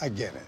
I get it.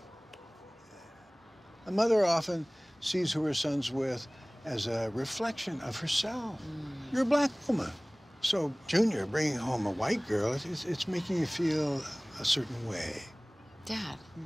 A mother often sees who her son's with as a reflection of herself. Mm. You're a black woman. So, Junior bringing home a white girl, it's, it's making you feel a certain way. Dad, hmm.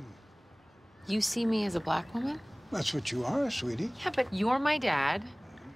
you see me as a black woman? That's what you are, sweetie. Yeah, but you're my dad,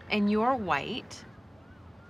and you're white,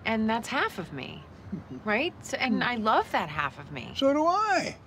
and that's half of me, right? So, and hmm. I love that half of me. So do I.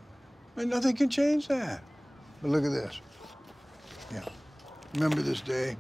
And nothing can change that. But look at this. Yeah. Remember this day?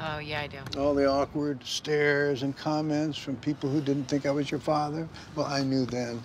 Oh, yeah, I do. All the awkward stares and comments from people who didn't think I was your father? Well, I knew then,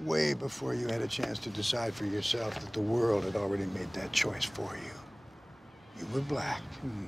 way before you had a chance to decide for yourself, that the world had already made that choice for you. You were black. Hmm.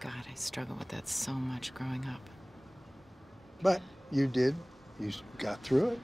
God, I struggled with that so much growing up. But you did. You got through it.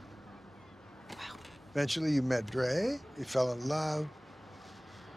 Wow. Eventually, you met Dre, you fell in love,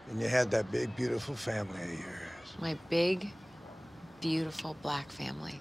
and you had that big, beautiful family of yours. My big, beautiful black family.